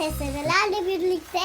testerelerle birlikte.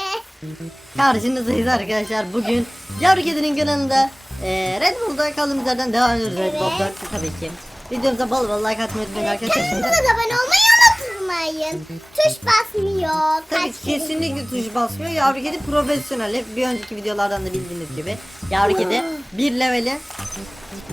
Karşınızdayız arkadaşlar. Bugün Yavru Kedi'nin kanalında eee Red Bull'da kaldığımız yerden devam ediyoruz Red Evet. Bull 4 tabii ki. Videomuza bol bol like atmayı unutmayın arkadaşlar. Kanalımıza da abone olmayı unutmayın. Tuş basmıyor. tabii kesinlikle tuş basmıyor. Yavru Kedi profesyonel. Hep Bir önceki videolardan da bildiğiniz gibi. Yavru Kedi bir leveli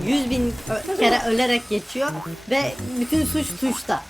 100 bin kere ölerek geçiyor ve bütün suç tuşta.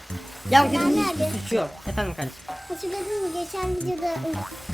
Yavru Kedi'nin nerede? suçu yok. Efendim kardeşim. Hatırladın mı? Geçen videoda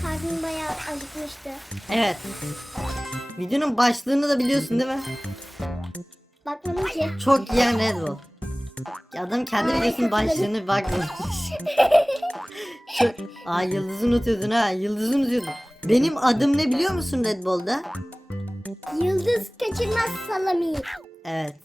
karnım bayağı acıkmıştı. Evet. Videonun başlığını da biliyorsun değil mi? Bakmadım ki. Çok yiyen Red Bull. Ya Adam kendi videosunun başlığını bakmamış. Çok... Aa yıldızı unutuyordun ha. Yıldızı unutuyordun. Benim adım ne biliyor musun Red Bull'da? Yıldız kaçırmaz salami. Evet.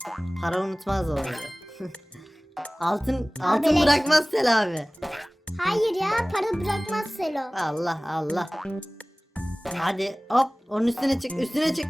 Para unutmaz oluyor. altın altın Abelek. bırakmaz Sel abi. Hayır ya para bırakmaz Selo. Allah Allah. Hadi hop onun üstüne çık üstüne çık.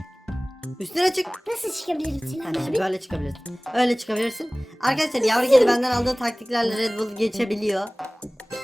Üstüne çık. Nasıl çıkabilirim Kardeşim abi? böyle çıkabilirsin. Öyle çıkabilirsin. Arkadaşlar yavru kedi benden aldığı taktiklerle Red Bull geçebiliyor.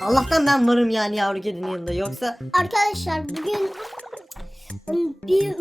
Allah'tan ben varım yani yavru kedinin yanında. Yoksa Arkadaşlar bugün bir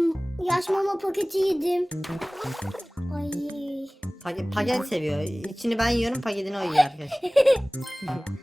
yaş mama paketi yedim. Ay. Paket, paket seviyor. İçini ben yiyorum paketini o yiyor arkadaşlar.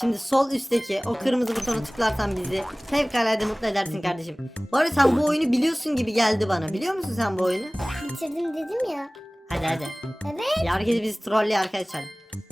Şimdi sol üstteki o kırmızı butona tıklarsan bizi fevkalade mutlu edersin kardeşim. Bu arada sen bu oyunu biliyorsun gibi geldi bana. Biliyor musun sen bu oyunu? Bitirdim dedim ya. Hadi hadi. Evet. Yavru kedi bizi trollüyor arkadaşlar.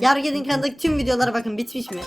Yavru kedinin kanalındaki tüm videolara bakın bitmiş mi?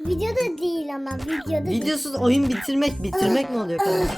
Videoda değil ama videoda. Videosuz oyun bitirmek bitirmek mi oluyor kardeşim?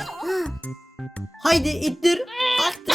Haydi ittir. Aktır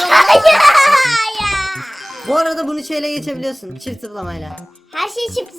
Bu arada bunu şeyle geçebiliyorsun. Çift zıplamayla. Her şeyi çift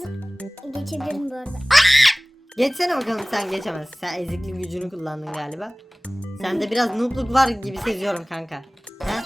geçebilirim bu arada. Geçsene bakalım sen geçemezsin. Sen eziklik gücünü kullandın galiba. Sende biraz noobluk var gibi seziyorum kanka. He?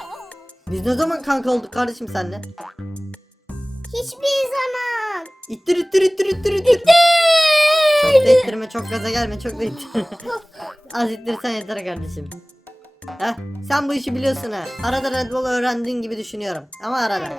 Biz ne zaman kanka olduk kardeşim senle? Hiçbir zaman. İttir ittir ittir ittir ittir. Çok da ittirme çok gaza gelme çok da ittirme. Az ittirsen yeter kardeşim. Heh, sen bu işi biliyorsun ha. Arada Red Bull öğrendiğin gibi düşünüyorum. Ama arada.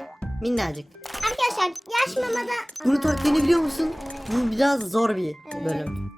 Minnacık. Arkadaşlar yaş mamada Bunu taktiğini biliyor musun? Bu biraz zor bir bölüm.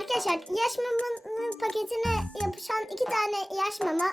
Arkadaşlar yaş mamanın paketine yapışan iki tane yaş mama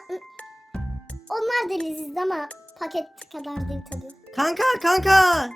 onlar da leziz ama paket kadar değil tabii. Kanka kanka.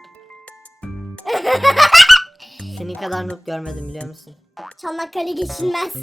Senin kadar noob görmedim biliyor musun? Çanakkale geçilmez.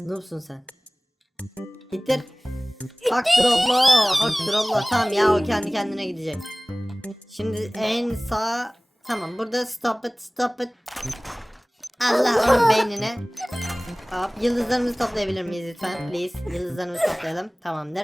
Noobsun sen. İttir. Haktır Allah. Haktır Allah. Tamam ya o kendi kendine gidecek. Şimdi en sağ. Tamam burada stop it stop it. Allah onun beynine. Hop yıldızlarımızı toplayabilir miyiz lütfen please. Yıldızlarımızı toplayalım. Tamamdır.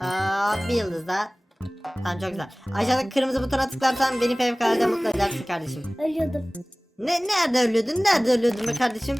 Hop bir yıldız daha. Tamam çok güzel. Aşağıdaki kırmızı butona tıklarsan beni fevkalade mutlu edersin kardeşim. Ölüyordum. Ne nerede ölüyordun? Nerede ölüyordun be kardeşim?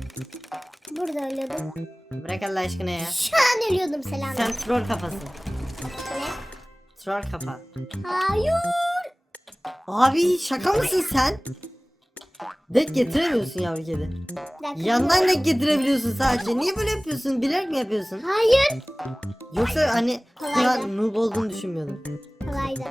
Burada ölüyordum. Bırak Allah aşkına ya. Şu an ölüyordum selam. Sen troll kafasın. Ne? Troll kafa. Hayır. Abi şaka mısın sen? Dek getiremiyorsun yavru kedi. Dakika. Yandan dek getirebiliyorsun sadece. Niye böyle yapıyorsun? Bilerek mi yapıyorsun? Hayır. Yoksa hani Kolaydı. ya noob olduğunu düşünmüyordum. Kolaydı.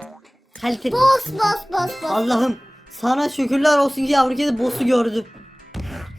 Kaliteli. Boss boss boss boss. Allah'ım sana şükürler olsun ki yavru kedi boss'u gördü.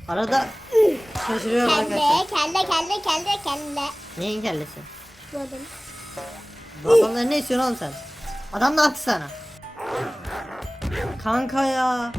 Arada şaşırıyorum Kelle arkadaşlar. kelle kelle kelle kelle. Neyin kellesi? Bu adam. Bu adamları ne istiyorsun oğlum sen? Adam ne yaptı sana? Kanka ya.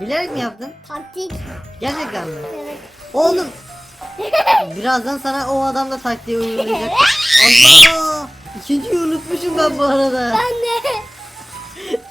Bilerek mi yaptın? Taktik. Gerçekten mi? Evet. Oğlum. Birazdan sana o adam da taktiği uygulayacak. Allah! İkinciyi unutmuşum ben bu arada. Anne.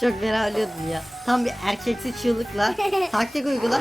Çok fena ya. Tam bir erkeksi çığlıkla taktik uygula.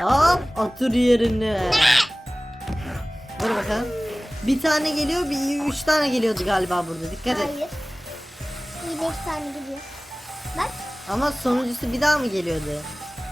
Hop otur yerine. Dur bakalım. Bir tane geliyor, bir üç tane geliyordu galiba burada. Dikkat et. Hayır. Yine iki tane gidiyor. Bak. Ama sonuncusu bir daha mı geliyordu?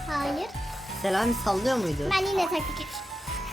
Hayır. Selami sallıyor muydu? Ben yine taktik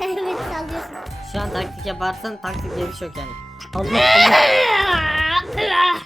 yapıyorum. evet sallıyorsun. Şu an taktik yaparsan taktik bir şey yok yani. Allah Allah.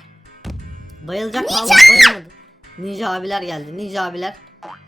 Bayılacak kaldı bayılmadı. Ninja abiler geldi. Ninja abiler.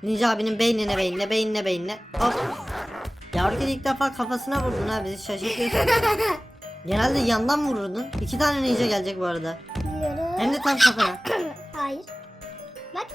Ninja abinin beynine beynine beynine beynine. Hop. Yavru kedi ilk defa kafasına vurdun ha bizi şaşırtıyorsun. Genelde yandan vururdun. İki tane ninja gelecek bu arada. Biliyorum. Hem de tam kafana. Hayır. Bak.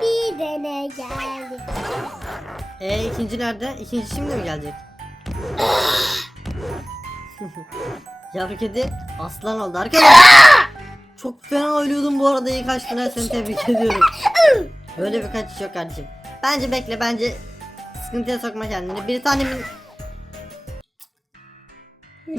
Bir dene geldi. E ikinci nerede? İkinci şimdi mi gelecek? Yavru kedi aslan oldu arkadaşlar. Çok fena ölüyordum bu arada ilk açtığına seni tebrik ediyorum. Böyle bir kaçış yok kardeşim. Bence bekle bence sıkıntıya sokma kendini. Bir tane min...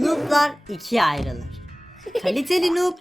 Noob'lar ikiye ayrılır. Kaliteli noob,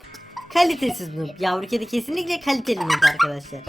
kalitesiz noob. Yavru kedi kesinlikle kaliteli noob arkadaşlar.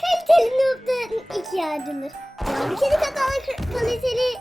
Kaliteli noob'da iki ayrılır. Yavru kedi kadar kaliteli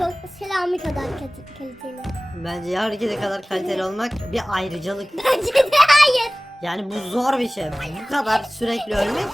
yok. Selami kadar kaliteli. Bence yavru kedi kadar kaliteli olmak bir ayrıcalık. Bence de hayır. Yani bu zor bir şey. Bu kadar sürekli ölmek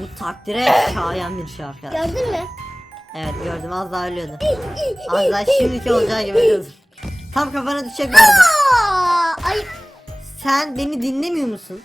bu takdire şayan bir şey arkadaşlar. Gördün mü? Evet gördüm az daha ölüyordu. Az daha şimdiki olacağı gibi ölüyordu. Tam kafana düşecek vardı. Ay Sen beni dinlemiyor musun?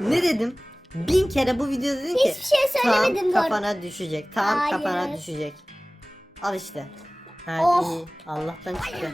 Ne dedim? Bin kere bu videoda dedim ki hiçbir şey söylemedim tam kafana düşecek. Tam Hayır. kafana düşecek. Al işte. Ha, Oh. iyi. Allah'tan çıktı.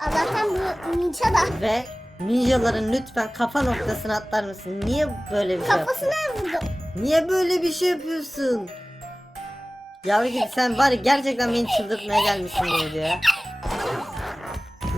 Allah'tan bu ninja da Ve ninjaların lütfen kafa noktasına atlar mısın? Niye böyle bir şey yapıyorsun? kafasına vurdu. Niye böyle bir şey yapıyorsun? Yavru kedi sen var ya gerçekten beni çıldırtmaya gelmişsin bu videoya.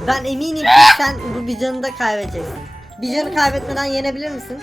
Ben eminim ki sen bu bir canı da kaybedeceksin. Bir canı kaybetmeden yenebilir misin?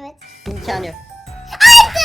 Evet. İmkanı yok. Hayda!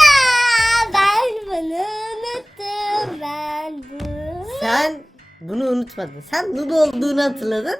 Ben bunu unuttum. Ben bunu. Sen bunu unutmadın. Sen noob olduğunu hatırladın.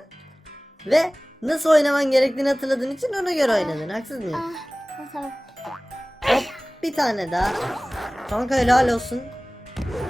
Ve nasıl oynaman gerektiğini hatırladığın için ona göre oynadın. Haksız mıyım? Ah, tamam. Hop bir tane daha. Kanka helal olsun.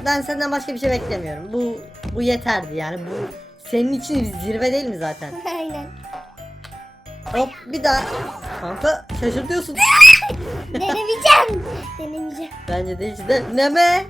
Ben senden başka bir şey beklemiyorum. Bu bu yeterdi yani bu senin için zirve değil mi zaten? Aynen. Hop bir daha. Kanka şaşırtıyorsun. Denemeyeceğim. Denemeyeceğim. Bence de hiç deneme.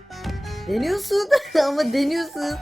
Deniyorsun ama deniyorsun.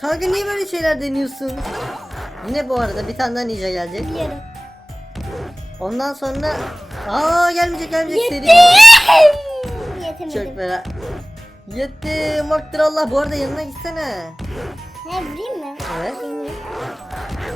Kanka niye böyle şeyler deniyorsun? Yine bu arada bir tane daha ninja gelecek. Biliyorum. Ondan sonra aa gelmeyecek gelmeyecek seri. Yetemedim. Çok fena. Yetti maktır Allah. Bu arada yanına gitsene. Ne vurayım mı? Evet.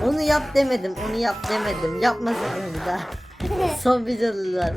Onu yap demedim. Onu yap demedim. Yapma sakın bir daha. Son bir canlılar.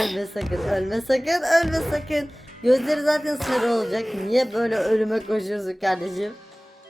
Ölme sakın. Ölme sakın. Ölme sakın. Gözleri zaten sarı olacak. Niye böyle ölüme koşuyorsun kardeşim?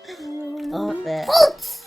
Ah be. Pult!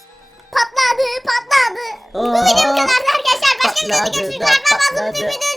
Patladı, patladı. Bu video bu kadar arkadaşlar. Başka bir videoda görüşürüz. fazla bir video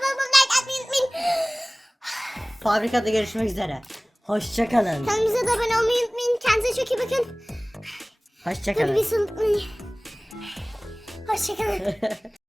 bol bol like atmayı unutmayın. Fabrikada görüşmek üzere. Hoşçakalın. Kanalımıza da abone olmayı unutmayın. Kendinize çok iyi bakın. Hoşçakalın. Unutmayın. Hoşçakalın.